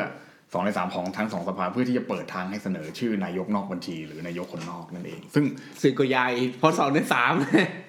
สองในสามของทั้งสองสภาเพื่อที่จะเปิดทางให้เสนอชื่อนายกนอกบัญชี หรือนายกคนนอกนั่นเอง ซึ่งซึ่งก็ยายเพอสองในสาม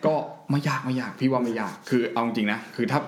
ก็ไม่ยากไม่ยากพี่ว่าไม่ยากคือเอาจริงๆนะคือถ้า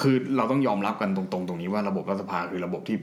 คือเราต้องยอมรับกันตรงๆ ตรงนี้ว่าระบบรัฐสภาคือระบบที่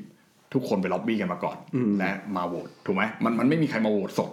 ทุกคนไปล็อบบี้กันมาก่อนอืมและมาโหวตถูกไหมมันมันไม่มีใครมาโหวตสด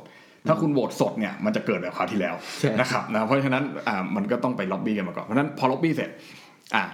ถ้าคุณโหวตสดเนี่ยมันจะเกิดแบบคราวที่แล้วใช่นะครับนะเพราะฉะนั้นอ่ามันก็ต้องไปล็อบบี้กันมาก่อนเพราะฉะนั้นพอล็อบบี้เสร็จอ่า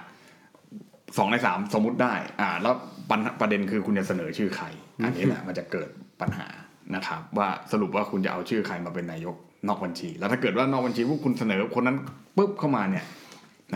สองในสามสมมุติได้อ่าแล้ว ปัญหาประเด็นคือคุณจะเสนอชื่อใคร อันนี้แหละมันจะเกิดปัญหานะครับ ว่าสรุปว่าคุณจะเอาชื่อใครมาเป็นนายกนอกบัญชี แล้วถ้าเกิดว่านอกบัญชีพวกคุณเสนอคนนั้นปุ๊บเข้ามาเนี่ย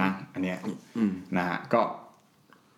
นะ อันเนี้ยอืมนะฮะก็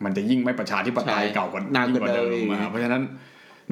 มันจะยิ่งไม่ประชาธิปไตยใช่เก่ากว่าหนักยิ่งกว่าเดิกว่าเดิมมอีกอะเพราะฉะนั้น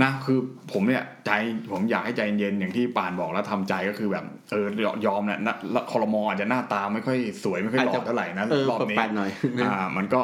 นะคือผมเนี่ยใจผมอยากให้ใจเย็นอย่างที่ป่านบอกแล้วทำใจก็คือแบบเออยอมเนี่ยนะคอรมออาจจะหน้าตาไม่ค่อยสวยไม่ค่อยหล่อเท่าไหร่นะเออรอบนี้แปลกๆหน่อยอ่ามันก็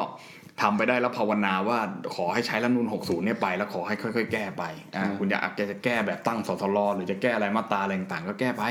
ทำไปได้แล้วภาวนาว่าขอให้ใช้รัฐธรรมนูล60 เนี่ยไป แล้วขอให้ค่อย ๆ แก้ไปอ่าอืมคุณอยากจะแก้แบบตั้งสสรหรือจะแก้อะไรมาตราอะไรต่างๆก็แก้ไป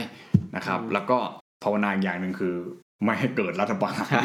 นะครับ แล้วก็ภาวนาอีกอย่างหนึ่งคือ ไม่ให้เกิดรัฐประหารใช่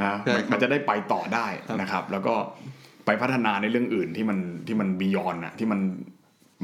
นะใช่มันครับมันจะได้ไปต่อได้ครับนะครับ แล้วก็ไปพัฒนาในเรื่องอื่นที่มันที่มันบียอนนะที่มัน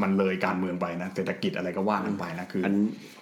มันเลยการเมืองไปนะเศรษฐกิจอะไรก็ว่ากันไปนะคืออัน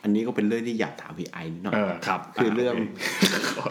อันนี้ก็เป็นเรื่องที่อยากถามพี่ไอ้นิดหน่อยเออครับ คือเรื่อง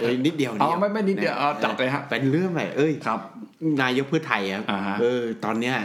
เอ้ยนิดเดียวเอาไม่ไม่นิดเดียวเอาจัดเลยฮะเป็นเรื่องแบบเอ้ยครับ นายกเพื่อไทยครับอ่าฮะเออ ตอนเนี้ย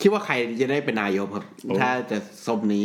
คิดว่าใครจะได้เป็นนายกครับโอ้ถ้าจะสมนี้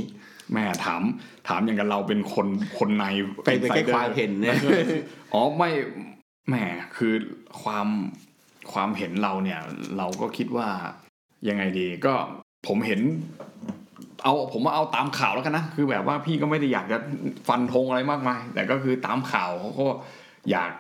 แม่ถามถามอย่างกับเราเป็นคนคนในไปไปแค่ความเห็นเนี่ยอ๋อไม่แหมคือความความเห็นเราเนี่ย เราก็คิดว่ายังไงดีก็ ผมเห็น เอาผมว่าเอาตามข่าวแล้วกันนะคือแบบว่าพี่ก็ไม่ได้อยากจะฟันธงอะไรมากมาย แต่ก็คือตามข่าวเขาก็อยาก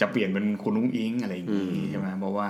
จะเปลี่ยนเป็นคุณนุ้งอิงอะไรอย่างอืนี้มใช่ไหมเพราะว่า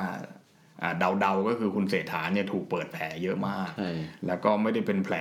อ่าเดาๆก็คือคุณเศรษฐาเนี่ยถูกเปิดแผลเยอะมากใช่แล้วก็ไม่ได้เป็นแผล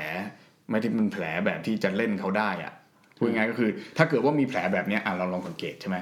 ไม่ได้เป็นแผลแบบที่จะเล่นเขาได้อะพูดง่ายๆก็คือ ถ้าเกิดว่ามีแผลแบบเนี้ยอะเราลองสังเกตใช่ไหม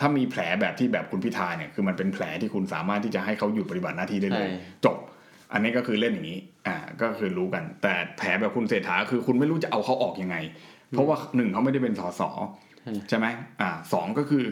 ถ้ามีแผลแบบที่แบบคุณพิธาเนี่ยคือมันเป็นแผลที่คุณสามารถที่จะให้เขาหยุดปฏิบัติหน้าที่ได้เลย จบ อันนี้ก็คือเล่นอย่างนี้ อ่า ก็คือรู้กัน แต่แผลแบบคุณเศรษฐาคือคุณไม่รู้จะเอาเขาออกยังไง เพราะว่าหนึ่งเขาไม่ได้เป็นสสใช่ไหมอ่าสองก็คือ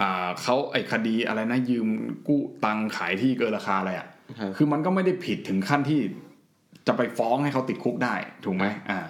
อ่าเขาไอ้คดีอะไรนะยืมกู้ตังค์ขายที่เกินราคาอะไรอะครับคือมันก็ไม่ได้ผิดถึงขั้นที่จะไปฟ้องให้เขาติดคุกได้ถูกไหมอ่า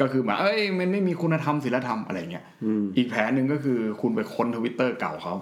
ก็คือแบบเอ้ยมันไม่มีคุณธรรมศีลธรรมอะไรเงี้ยอืมอีกแผลหนึ่งก็คือคุณไปค้นทวิตเตอร์เก่าเขา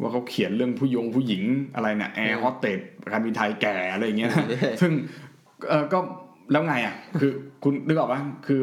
ว่าเขาเขียนเรื่องผู้ยงผู้หญิงอะไรเนี่ยแอร์โฮสเตสการบินไทยแก่อะไรอย่างเงี้ยนะซึ่งเออก็แล้วไงอะ คือคุณนึกออกปะคือ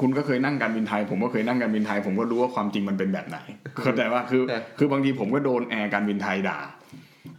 คุณก็เคยนั่งการบินไทย ผมก็เคยนั่งการบินไทย ผมก็รู้ว่าความจริงมันเป็นแบบไหนเข้าใจว่าคือแต่คือบางทีผมก็โดนแอร์การบินไทยด่า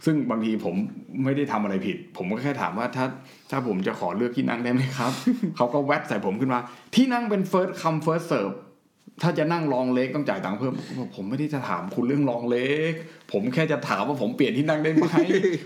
ซึ่งบางทีผมไม่ได้ทำอะไรผิด ผมก็แค่ถามว่าถ้าถ้าผมจะขอเลือกที่นั่งได้ไหมครับ เขาก็แวดใส่ผมขึ้นมา ที่นั่งเป็น first come first serve ถ้าจะนั่งลองเล็กต้องจ่ายตังค์เพิ่ม ผมไม่ได้จะถามคุณเรื่องลองเล็ก ผมแค่จะถามว่าผมเปลี่ยนที่นั่งได้ไหม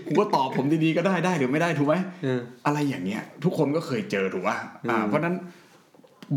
คุณก็ตอบผมดีๆก็ได้ได้หรือไม่ได้ถูกไหมเอออะไรอย่างเงี้ย ทุกคนก็เคยเจอถูกป่ะอ่า เพราะฉะนั้น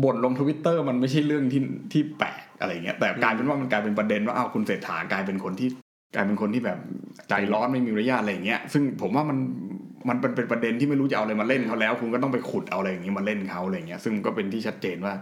บ่นลงทวิตเตอร์มันไม่ใช่เรื่องที่ที่แปลกอะไรเงี้ย แต่กลายเป็นว่ามันกลายเป็นประเด็นว่าอ้าวคุณเศรษฐากลายเป็นคนที่กลายเป็นคนที่แบบใจร้อนไม่มีมารยาทอะไรอย่างเงี้ย ซึ่งผมว่ามันมันเป็นเป็นประเด็นที่ไม่รู้จะเอาอะไรมาเล่นเขาแล้ว คุณก็ต้องไปขุดเอาอะไรอย่างงี้มาเล่นเขาอะไรเงี้ย ซึ่งก็เป็นที่ชัดเจนว่า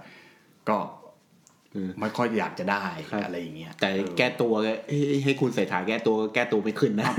ก็อืม ไม่ค่อยอยากจะได้ครับอะไรอย่างเงี้ยแต่เออแก้ตัวก็ให้ให้คุณเศรษฐาแก้ตัวก็แก้ตัวไม่ขึ้นนะ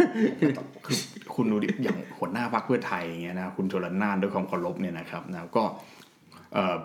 คือคุณดูดิอย่างหัวหน้าพรรคเพื่อไทยอย่างเงี้ยนะคุณชลนานด้วยความเคารพเนี่ยนะครับนะก็เอ่อ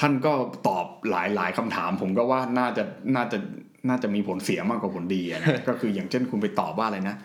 ท่านก็ตอบหลายหลายคำถาม ผมก็ว่าน่าจะน่าจะน่าจะมีผลเสียมากกว่าผลดีอะนะก็คืออย่างเช่นคุณไปตอบว่าอะไรนะ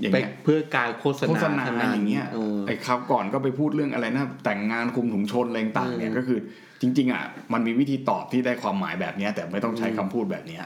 อย่างไปเงี้ยเพื่อการโฆษโฆณาษณาท่นั้นอย่างเงี้ยเออไอ้คราวก่อนก็ไปพูดเรื่องอะไรนะแต่งงานคุมถุงชนอะไรต่างๆเนี่ยอืมก็คือจริง ๆ อะ มันมีวิธีตอบที่ได้ความหมายแบบเนี้ยแต่ไม่ต้องใช้คำพูดแบบเนี้ย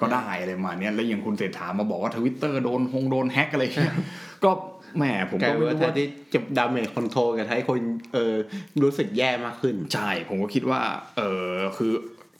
ก็ได้อะไรประมาณเนี้ยแล้วอย่างคุณเศรษฐามาบอกว่าทวิตเตอร์โดนฮงโดนแฮ็กอะไรเงี้ยก็แหมผมกลาก็ยไม่เป็นว่ารู้แทนว่าที่จะ damage control กับให้คนเออรู้สึกแย่มากขึ้น ใช่ ผมก็คิดว่า เออคือ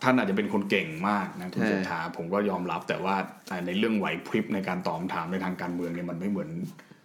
ท่านอาจจะเป็นคนเก่งมากนะคุณใช่เศรษฐาผมก็ยอมรับแต่ว่าแต่ในเรื่องไหวพริบในการตอบคำถามในทางการเมืองเนี่ยมันไม่เหมือน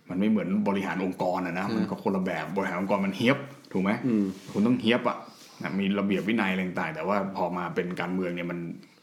มันไม่เหมือนบริหารองค์กรอะนะมันก็คนละแบบบริหารองค์กรมันเฮี้ยบถูกไหมอืมคุณต้องเฮี้ยบอะนะมีระเบียบวินัยอะไรต่างๆแต่ว่าพอมาเป็นการเมืองเนี่ยมัน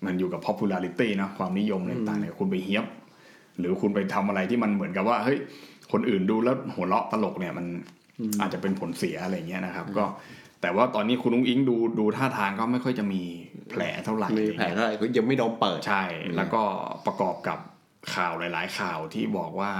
มันอยู่กับ popularity นะความนิยมอะไรต่างๆเนี่ยคุณไปเฮียบ หรือคุณไปทำอะไรที่มันเหมือนกับว่าเฮ้ยคนอื่นดูแล้วหัวเราะตลกเนี่ยมันอาจจะเป็นผลเสียอะไรเงี้ยนะครับ ก็ แต่ว่าตอนนี้คุณนุ้งอิงดูดูท่าทางก็ไม่ค่อยจะมีแผลเท่าไหร่มีแผลเท่าไหร่ก็ยังไม่โดนเปิดใช่ แล้วก็ประกอบกับข่าวหลาย ๆ ข่าวที่บอกว่า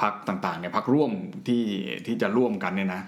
พักต่างๆเนี่ยพักร่วมที่ที่จะร่วมกันเนี่ยนะ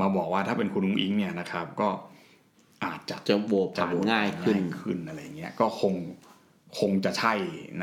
มาบอกว่าถ้าเป็นคุณอุ๊งอิ๊งเนี่ยนะครับ ก็อาจจะจะโหวตผ่านง่ายขึ้นขึ้นอะไรเงี้ยก็คงคงจะใช่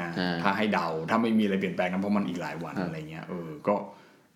นะอ่าถ้าให้เดาถ้าไม่มีอะไรเปลี่ยนแปลงกันเพราะมันอีกหลายวันครับอะไรเงี้ยเออก็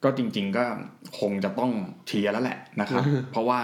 ก็จริง ๆ ก็คงจะต้องเชียร์แล้วแหละนะครับ เพราะว่า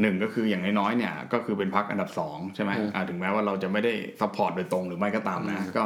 หนึ่งก็คืออย่างน้อยๆเนี่ย ก็คือเป็นพรรคอันดับสองใช่ไหมอ่าถึงแม้ว่าเราจะไม่ได้ support โดยตรงหรือไม่ก็ตามนะก็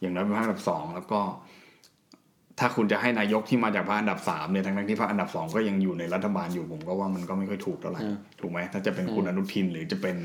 อย่างน้อยเป็นพรรคอันดับสองแล้วก็ ถ้าคุณจะให้นายกที่มาจากพรรคอันดับสามเนี่ยทั้งๆที่พรรคอันดับสองก็ยังอยู่ในรัฐบาลอยู่ผมก็ว่ามันก็ไม่ค่อยถูกเท่าไหร่อืมถูกไหมถ้าจะเป็นคุณอนุทินหรือจะเป็น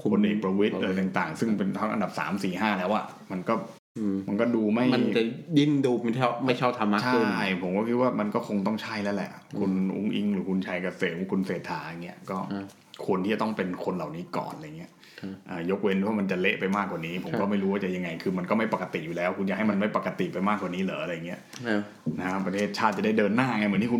คุณพลเอกประวิตยอะไรต่างๆ ซึ่งเป็นทั้งอันดับสามสี่ห้าแล้วอะมันก็อื มมันก็ดูไม่มันจะยิ่งดูไม่เท่าไม่ชอบธรรมะใช่ขึ้นผมก็คิดว่ามันก็คงต้องใช่แล้วแหละ คุณอุ้งอิงหรือคุณชัยเกษมคุณเศรษฐาอย่างเงี้ยก็อืมควรที่จะต้องเป็นคนเหล่านี้ก่อนอะไรเงี้ยอืมอ่ายกเว้นว่ามันจะเละไปมากกว่านี้ ผมก็ไม่รู้ว่าจะยังไง คือมันก็ไม่ปกติอยู่แล้ว คุณจะให้มันไม่ปกติไปมากกว่านี้เหรออะไรเงี้ยนะนะครับประเทศชาติจะได้เดินหน้าไงเหมือนที่คุ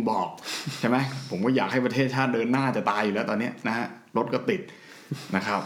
ณบอกใช่ไหมผมก็อยากให้ประเทศชาติเดินหน้าจะตายอยู่แล้วตอนเนี้ยนะฮะรถก็ติดนะครับ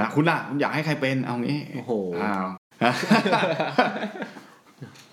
นะคุณล่ะคุณอยากให้ใครเป็นเอางี้โอ้โห อ้าว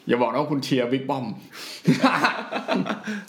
อย่าบอกนะว่าคุณเชียร์บิ๊กป้อม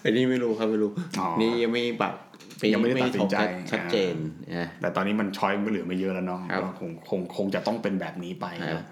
อันนี้ไม่รู้ครับไม่รู้ อ๋อนี่ยังไม่แบบยังไม่ได้ตัดสินใจ ชัดเจนนะ แต่ตอนนี้มันช้อยมันก็เหลือไม่เยอะแล้วเนาะครับ ก็คงคงคงจะต้องเป็นแบบนี้ไปครับ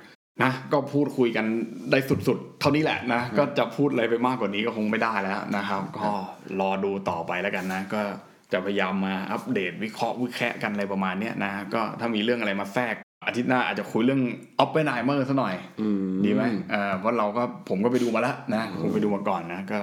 นะก็พูดคุยกันได้สุดๆ เท่านี้แหละนะ ก็จะพูดอะไรไปมากกว่านี้ก็คงไม่ได้แล้วนะครับ ก็รอดูต่อไปแล้วกันนะ ก็จะพยายามมาอัปเดตวิเคราะห์วิแคะกันอะไรประมาณเนี้ยนะ ก็ถ้ามีเรื่องอะไรมาแทรก อาทิตย์หน้าอาจจะคุยเรื่องออฟเปนไฮเมอร์ซะหน่อยอืมดีไหมเออเพราะเราก็ผมก็ไปดูมาแล้วนะผมไปดูมาก่อนนะก็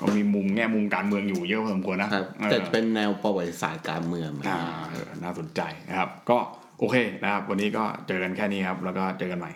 ก็มีมุมแง่มุมการเมืองอยู่เยอะพอสมควรนะครับเออแต่เป็นแนวประวัติศาสตร์การเมืองอ่าเออน่าสนใจนะครับ ก็โอเคนะครับ วันนี้ก็เจอกันแค่นี้ครับ แล้วก็เจอกันใหม่